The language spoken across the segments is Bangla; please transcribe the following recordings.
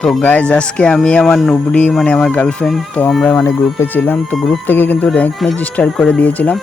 তো গাইজ আজকে আমি আমার নুবড়ি মানে আমার গার্লফ্রেন্ড তো আমরা মানে গ্রুপে ছিলাম। তো গ্রুপ থেকে কিন্তু র্যাঙ্ক ম্যাচ স্টার্ট করে দিয়েছিলাম।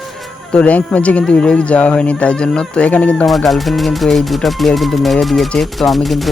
তো র্যাঙ্ক ম্যাচে কিন্তু হিরোইক যাওয়া হয়নি, তাই জন্য। তো এখানে কিন্তু আমার গার্লফ্রেন্ড কিন্তু এই দুটো প্লেয়ার কিন্তু মেরে দিয়েছে। তো আমি কিন্তু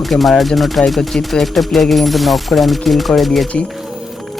ওকে মারার জন্য ট্রাই করছি। তো একটা প্লেয়ারকে কিন্তু নক করে আমি কিল করে দিয়েছি।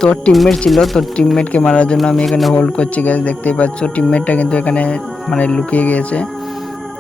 তো টিমমেট ছিল, তো টিমমেটকে মারার জন্য আমি এখানে হোল্ড করছি গ্যাস দেখতেই পাচ্ছ। টিমমেটটা কিন্তু এখানে মানে লুকিয়ে গিয়েছে।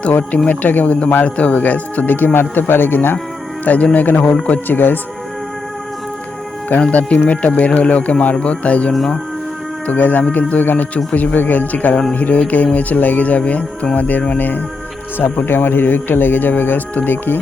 তো টিমমেটটাকে কিন্তু মারতে হবে গ্যাস তো দেখি মারতে পারে কিনা। তাই জন্য এখানে হোল্ড করছি গ্যাস কারণ তার টিমমেটটা বের হলে ওকে মারবো, তাই জন্য। তো গ্যাস আমি কিন্তু এখানে চুপে চুপে খেলছি, কারণ হিরোইক এই ম্যাচে লেগে যাবে। তোমাদের মানে সাপোর্টে আমার হিরোইকটা লেগে যাবে গ্যাস তো দেখি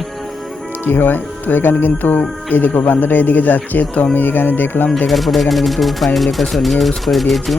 কি হয়। তো এখানে কিন্তু, এই দেখো, বান্দাটা এদিকে যাচ্ছে, তো আমি এখানে দেখলাম, দেখার পরে এখানে কিন্তু ফাইনালি একটা সোনিয়া ইউজ করে দিয়েছি।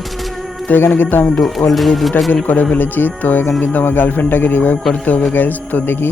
তো এখানে কিন্তু আমি অলরেডি দুটা কিল করে ফেলেছি, তো এখানে কিন্তু আমার গার্লফ্রেন্ডটাকে রিভাইভ করতে হবে গ্যাস তো দেখি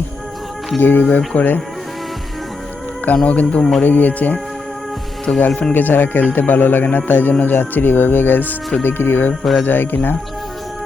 গিয়ে রিভাইভ করে। কারণ ও কিন্তু মরে গিয়েছে। তো গার্লফ্রেন্ডকে ছাড়া খেলতে ভালো লাগে না, তাই জন্য যাচ্ছি রিভাইভে গ্যাস তো দেখি রিভাইভ করা যায় কি না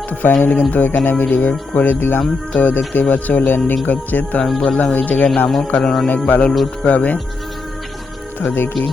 তো ফাইনালি কিন্তু এখানে আমি রিভাইভ করে দিলাম। তো দেখতেই পাচ্ছ ল্যান্ডিং করছে। তো আমি বললাম, এই জায়গায় নামো, কারণ অনেক ভালো লুট পাবে। তো দেখি।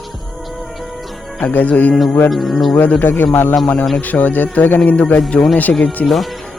আর গাছ ওই নুবরা নুবরা দুটাকে মারলাম মানে অনেক সহজে। তো এখানে কিন্তু গাছ জোন এসে গেছিল।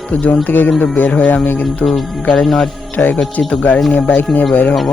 তো জোন থেকে কিন্তু বের হয়ে আমি কিন্তু গাড়ি নেওয়ার ট্রাই করছি। তো গাড়ি নিয়ে বাইক নিয়ে বাইরে হব।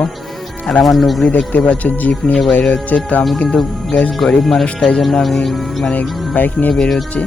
আর আমার নুবরি দেখতে পাচ্ছ, জিপ নিয়ে বাইরে হচ্ছে। তো আমি কিন্তু গ্যাস গরিব মানুষ, তাই জন্য আমি মানে বাইক নিয়ে বের হচ্ছি।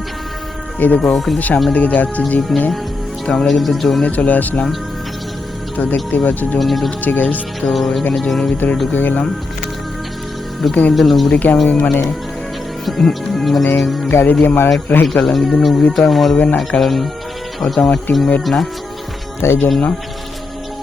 এই দেখো, ও কিন্তু সামনের দিকে যাচ্ছে জিপ নিয়ে। তো আমরা কিন্তু জোনে চলে আসলাম। তো দেখতে পাচ্ছ, জোনে ঢুকছে গ্যাস তো এখানে জোনের ভিতরে ঢুকে গেলাম। ঢুকে কিন্তু নুবরিকে আমি মানে মানে গাড়ি দিয়ে মারার ট্রাই করলাম। কিন্তু নুবরি তো আর মরবে না, কারণ ও তো আমার টিমমেট না, তাই জন্য।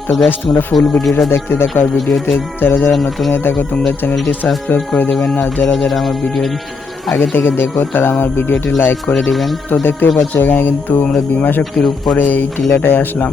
তো গ্যাস তোমরা ফুল ভিডিওটা দেখতে থাকো আর ভিডিওতে যারা যারা নতুন হয়ে থাকো, তোমরা চ্যানেলটি সাবস্ক্রাইব করে দেবেন আর যারা যারা আমার ভিডিও আগে থেকে দেখো, তারা আমার ভিডিওটি লাইক করে দিবেন। তো দেখতেই পাচ্ছ, এখানে কিন্তু আমরা বিমা শক্তির উপরে এই টিলাটায় আসলাম।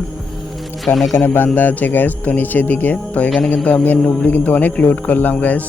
কারণ এখানে বান্দা আছে গ্যাস তো নিচের দিকে। তো এখানে কিন্তু আমি আর নুবরি কিন্তু অনেক লোড করলাম গ্যাস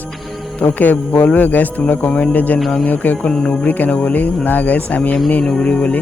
তো ওকে বলবে গ্যাস তোমরা কমেন্টের জন্য, আমি ওকে এখন নুবরি কেন বলি? না গ্যাস আমি এমনিই নুবরি বলি।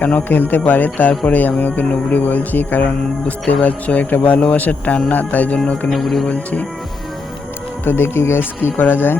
কেন খেলতে পারে? তারপরেই আমি ওকে নুবরি বলছি, কারণ বুঝতে পারছ একটা ভালোবাসার টান না, তাই জন্য ওকে নুবরি বলছি। তো দেখি গ্যাস কি করা যায়।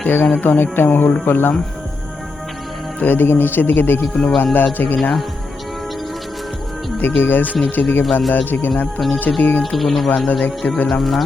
তো এখানে তো অনেক টাইম হোল্ড করলাম। তো এদিকে নিচের দিকে দেখি কোনো বান্দা আছে কি না দেখি গ্যাস নিচের দিকে বান্দা আছে কি না তো নিচের দিকে কিন্তু কোনো বান্দা দেখতে পেলাম না।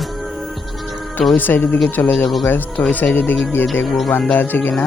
তো ওই সাইডের দিকে চলে যাব গ্যাস তো ওই সাইডের দিকে গিয়ে দেখব বান্দা আছে কি না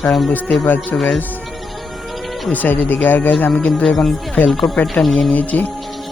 কারণ বুঝতেই পারছ গ্যাস ওই সাইডের দিকে আর গ্যাস আমি কিন্তু এখন ফেলকো প্যাডটা নিয়ে নিয়েছি।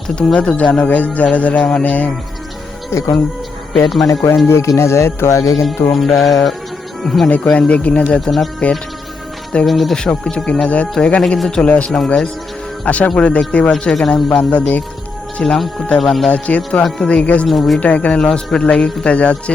তো তোমরা তো জানো গ্যাস যারা যারা মানে এখন পেট মানে কয়েন দিয়ে কিনা যায়, তো আগে কিন্তু আমরা মানে কয়েন দিয়ে কিনা যেত না পেট তো এখন কিন্তু সব কিছু কিনা যায়। তো এখানে কিন্তু চলে আসলাম গ্যাস আসার পরে দেখতেই পাচ্ছ, এখানে আমি বান্দা দেখছিলাম, কোথায় বান্দা আছে। তো একটা দেখি গ্যাস নুবরিটা এখানে লঞ্চ পেট লাগিয়ে কোথায় যাচ্ছে।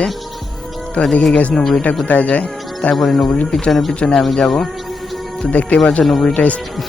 তো দেখি গ্যাস নুবরিটা কোথায় যায়। তারপরে নুবরির পিছনে পিছনে আমি যাব। তো দেখতেই পাচ্ছ নুবরিটা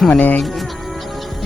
মানে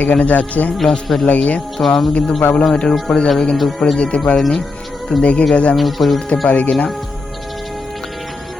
এখানে যাচ্ছে লঞ্চ প্যাড লাগিয়ে। তো আমি কিন্তু ভাবলাম এটার উপরে যাবে, কিন্তু উপরে যেতে পারিনি। তো দেখে গেছে আমি উপরে উঠতে পারি কিনা।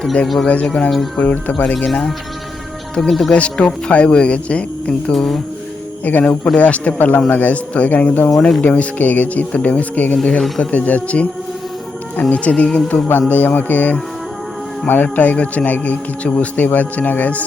তো দেখব গ্যাস এখন আমি উপরে উঠতে পারি কিনা। তো কিন্তু গ্যাস টপ ফাইভ হয়ে গেছে, কিন্তু এখানে উপরে আসতে পারলাম না গ্যাস তো এখানে কিন্তু আমি অনেক ড্যামেজ খেয়ে গেছি, তো ড্যামেজ খেয়ে কিন্তু হেল্প করতে যাচ্ছি। আর নিচের দিকে কিন্তু বান্দাই আমাকে মারার ট্রাই করছে নাকি, কিছু বুঝতেই পারছি না গ্যাস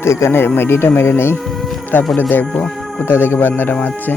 তো এখানে মেডিটা মেরে নেই। তারপরে দেখব কোথা থেকে বান্দাটা মারছে।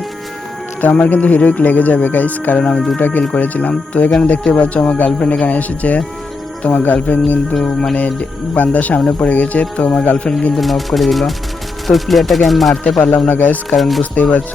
তো আমার কিন্তু হিরোইক লেগে যাবে গাইস কারণ আমি দুটা কিল করেছিলাম। তো এখানে দেখতে পাচ্ছ আমার গার্লফ্রেন্ড এখানে এসেছে। তো আমার গার্লফ্রেন্ড কিন্তু মানে বান্দার সামনে পড়ে গেছে। তো আমার গার্লফ্রেন্ড কিন্তু নক করে দিল। তো প্লেয়ারটাকে আমি মারতে পারলাম না গাইস কারণ বুঝতেই পারছ।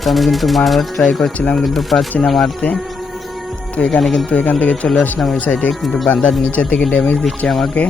তো আমি কিন্তু মারার ট্রাই করছিলাম, কিন্তু পারছি না মারতে। তো এখানে কিন্তু এখান থেকে চলে আসলাম ওই সাইডে কিন্তু বান্দার নিচে থেকে ড্যামেজ দিচ্ছে আমাকে।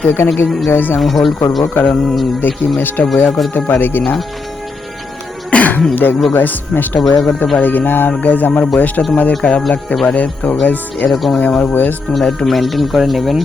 তো এখানে কি গাইজ আমি হোল্ড করব, কারণ দেখি ম্যাচটা বয়া করতে পারে কি না দেখব গাইজ ম্যাচটা বয়া করতে পারে কি না আর গাইজ আমার বয়সটা তোমাদের খারাপ লাগতে পারে। তো গাইজ এরকমই আমার বয়স। তোমরা একটু মেনটেন করে নেবেন।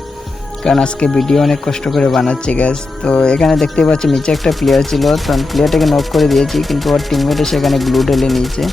কারণ আজকে ভিডিও অনেক কষ্ট করে বানাচ্ছি গ্যাস তো, এখানে দেখতে পাচ্ছি, নিচে একটা প্লেয়ার ছিল। তো, আমি প্লেয়ারটাকে নক করে দিয়েছি, কিন্তু ওর টিমমেটে সেখানে গ্লু ঢেলে নিয়েছে।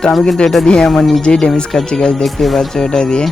তো, আমি কিন্তু এটা দিয়ে আমার নিজেই ড্যামেজ খাচ্ছি গাছ দেখতে পাচ্ছ এটা দিয়ে।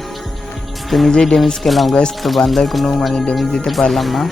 তো নিজেই ড্যামেজ খেলাম গ্যাস তো বান্দার কোনো মানে ড্যামেজ দিতে পারলাম না।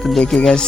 তো দেখি গ্যাস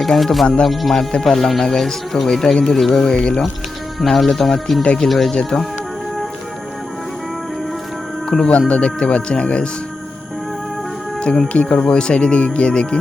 এখানে তো বান্দা মারতে পারলাম না গ্যাস তো এটা কিন্তু রিভাইভ হয়ে গেল। না হলে তো আমার তিনটা কিল হয়ে যেত। কোনো বান্দা দেখতে পাচ্ছি না গাইস তখন কি করব? ওই সাইডের দিকে গিয়ে দেখি।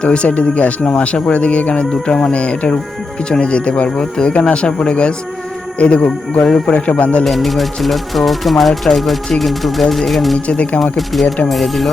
তো ওই সাইডের দিকে আসলাম। আসার পরে দেখি এখানে দুটো মানে এটার পিছনে যেতে পারব। তো এখানে আসার পরে গ্যাস এই দেখো, ঘরের উপর একটা বান্দা ল্যান্ডিং হচ্ছিল। তো ওকে মারার ট্রাই করছি, কিন্তু গ্যাস এখানে নিচে থেকে আমাকে প্লেয়ারটা মেরে দিল।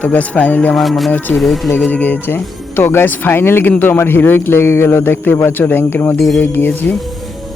তো গ্যাস ফাইনালি আমার মনে হচ্ছে হিরোইক লেগে গিয়েছে। তো গ্যাস ফাইনালি কিন্তু আমার হিরোইক লেগে গেল। দেখতেই পাচ্ছ র্যাঙ্কের মধ্যে হিরোইক গিয়েছি।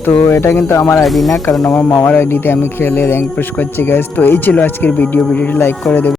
তো এটা কিন্তু আমার আইডি না, কারণ আমার মামার আইডিতে আমি খেলে র্যাঙ্ক পোস্ট করছি গ্যাস তো এই ছিল আজকের ভিডিও ভিডিওটি লাইক করে দেবো।